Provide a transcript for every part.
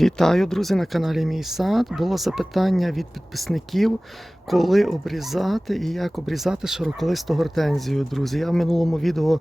Вітаю, друзі, на каналі Мій Сад. Було запитання від підписників, коли обрізати і як обрізати широколисту гортензію. Друзі, я в минулому відео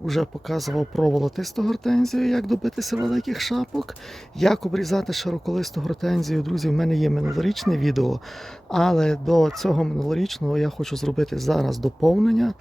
вже показував про волотисту гортензію, як добитися великих шапок. Як обрізати широколисту гортензію, друзі, в мене є минулорічне відео, але до цього минулорічного я хочу зробити зараз доповнення.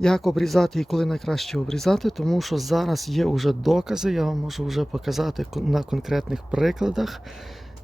Як обрізати і коли найкраще обрізати, тому що зараз є вже докази, я вам можу вже показати на конкретних прикладах,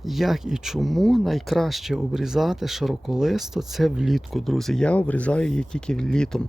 як і чому найкраще обрізати широколисту це влітку, друзі. Я обрізаю її тільки літом.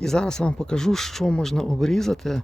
І зараз вам покажу, що можна обрізати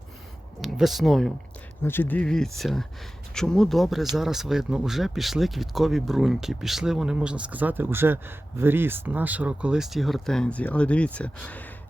весною. Значить, дивіться, чому добре зараз видно, вже пішли квіткові бруньки, пішли вони, можна сказати, вже в на широколистій гортензії. Але дивіться,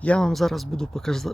я вам зараз буду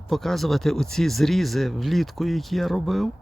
показувати оці зрізи влітку, які я робив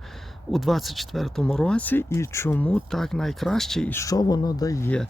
у 24-му році, і чому так найкраще, і що воно дає.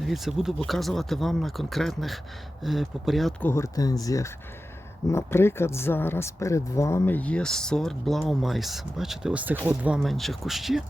Дивіться, буду показувати вам на конкретних е, по порядку гортензіях. Наприклад, зараз перед вами є сорт Блаумайс. Бачите, ось цих два менших кущі.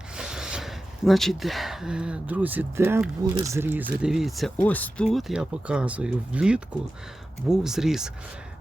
Значить, е, друзі, де були зрізи? Дивіться, ось тут я показую влітку був зріз.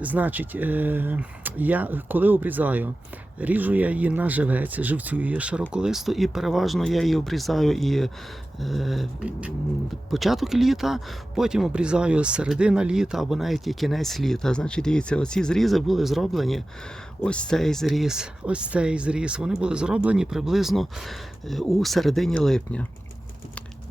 Значить, е, я коли обрізаю, ріжу я її на живець, живцю її широколисту, і переважно я її обрізаю і е, початок літа, потім обрізаю середина літа або навіть і кінець літа. Значить, дивіться, оці зрізи були зроблені. Ось цей зріз, ось цей зріз. Вони були зроблені приблизно е, у середині липня.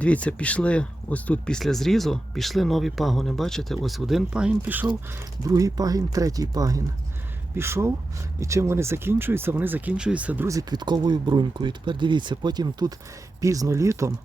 Дивіться, пішли ось тут після зрізу, пішли нові пагони. Бачите, ось один пагін пішов, другий пагін, третій пагін пішов. І чим вони закінчуються? Вони закінчуються, друзі, квітковою брунькою. Тепер дивіться, потім тут пізно літом,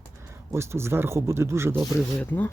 ось тут зверху буде дуже добре видно.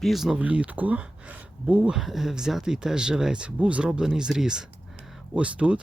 Пізно влітку був е, взятий теж живець, був зроблений зріз. Ось тут,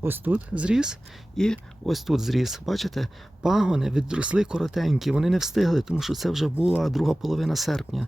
ось тут зріз і ось тут зріз. Бачите, пагони відросли коротенькі, вони не встигли, тому що це вже була друга половина серпня.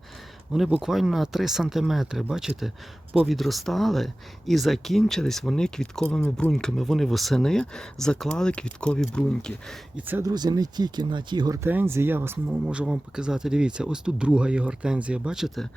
Вони буквально на 3 см, бачите, повідростали і закінчились вони квітковими бруньками. Вони восени заклали квіткові бруньки. І це, друзі, не тільки на тій гортензії. Я вас можу вам показати. Дивіться, ось тут друга є гортензія, бачите?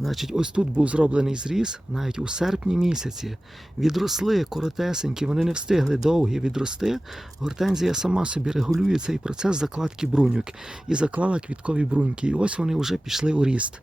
Значить, ось тут був зроблений зріз навіть у серпні місяці. Відросли коротесенькі, вони не встигли довгі відрости. Гортензія сама собі регулює цей процес закладки бруньок і заклала квіткові бруньки. І ось вони вже пішли у ріст.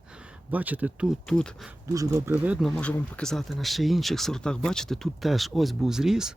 Бачите, тут, тут дуже добре видно, можу вам показати на ще інших сортах. Бачите, тут теж ось був зріз.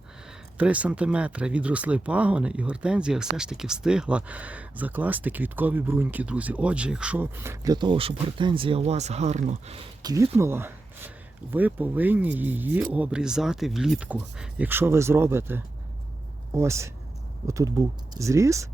3 см відросли пагони, і гортензія все ж таки встигла закласти квіткові бруньки, друзі. Отже, якщо для того, щоб гортензія у вас гарно квітнула, ви повинні її обрізати влітку. Якщо ви зробите ось, отут був зріз,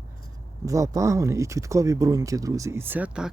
два пагони і квіткові бруньки, друзі. І це так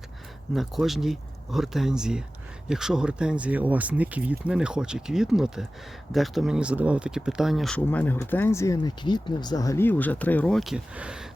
на кожній гортензії. Якщо гортензія у вас не квітне, не хоче квітнути, дехто мені задавав таке питання, що у мене гортензія не квітне взагалі вже 3 роки.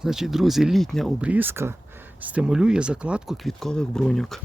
Значить, друзі, літня обрізка стимулює закладку квіткових бруньок.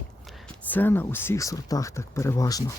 Це на усіх сортах так переважно.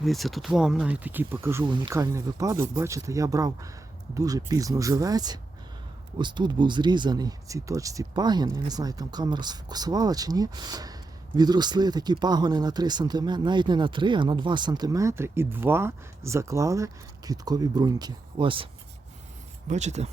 Дивіться, тут вам навіть такий покажу унікальний випадок. Бачите, я брав дуже пізно живець. Ось тут був зрізаний в цій точці пагін. Я не знаю, там камера сфокусувала чи ні. Відросли такі пагони на 3 см, навіть не на 3, а на 2 см, і два заклали квіткові бруньки. Ось. Бачите?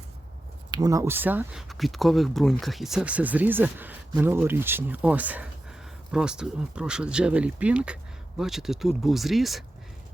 Вона уся в квіткових бруньках. І це все зрізи минулорічні. Ось. Просто прошу Джевелі Пінк. Бачите, тут був зріз,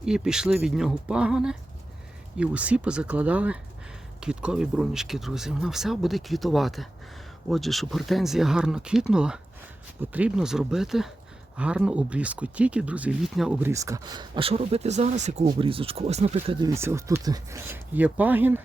і пішли від нього пагони, і усі позакладали квіткові брунічки, друзі. Вона все буде квітувати. Отже, щоб гортензія гарно квітнула, потрібно зробити гарну обрізку. Тільки, друзі, літня обрізка. А що робити зараз? Яку обрізочку? Ось, наприклад, дивіться, ось тут є пагін.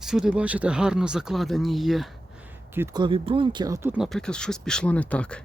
Всюди, бачите, гарно закладені є квіткові бруньки, а тут, наприклад, щось пішло не так.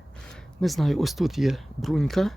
Не знаю, ось тут є брунька.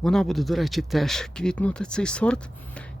Вона буде, до речі, теж квітнути цей сорт.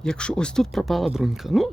Якщо ось тут пропала брунька. Ну,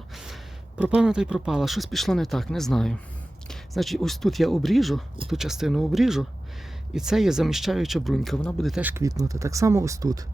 пропала та й пропала. Щось пішло не так, не знаю. Значить, ось тут я обріжу, ту частину обріжу, і це є заміщаюча брунька. Вона буде теж квітнути. Так само ось тут.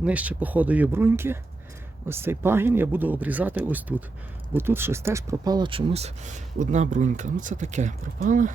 Нижче по ходу є бруньки. Ось цей пагін я буду обрізати ось тут. Бо тут щось теж пропала чомусь одна брунька. Ну це таке, пропала.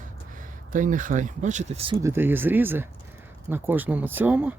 Та й нехай. Бачите, всюди, де є зрізи, на кожному цьому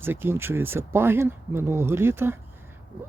закінчується пагін минулого літа.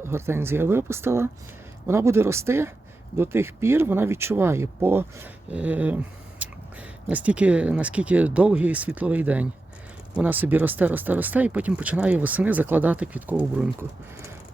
Гортензія випустила. Вона буде рости до тих пір, вона відчуває по е, настільки, наскільки довгий світловий день. Вона собі росте, росте, росте, і потім починає восени закладати квіткову бруньку.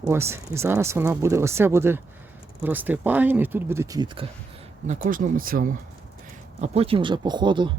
Ось. І зараз вона буде, ось це буде рости пагін, і тут буде квітка на кожному цьому. А потім вже по ходу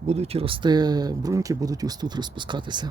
будуть рости бруньки, будуть ось тут розпускатися.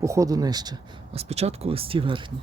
По ходу нижче. А спочатку ось ці верхні.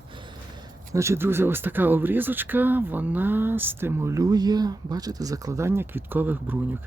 Значить, друзі, ось така обрізочка, вона стимулює, бачите, закладання квіткових бруньок.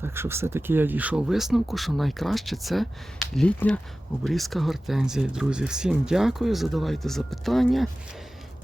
Так що все-таки я дійшов висновку, що найкраще це літня обрізка гортензії. Друзі, всім дякую, задавайте запитання.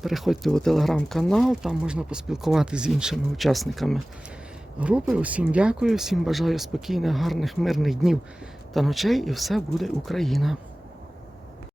Переходьте у телеграм-канал, там можна поспілкуватися з іншими учасниками групи. Усім дякую, всім бажаю спокійних, гарних, мирних днів та ночей, і все буде Україна.